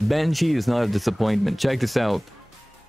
Banshee is not a disappointment. Check this out.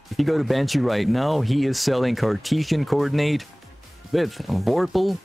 If you go to Banshee right now, he is selling Cartesian Coordinate with Vorpal,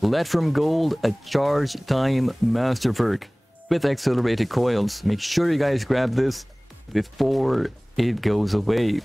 Lead from Gold, a Charge Time Masterwork with accelerated coils. Make sure you guys grab this before it goes away.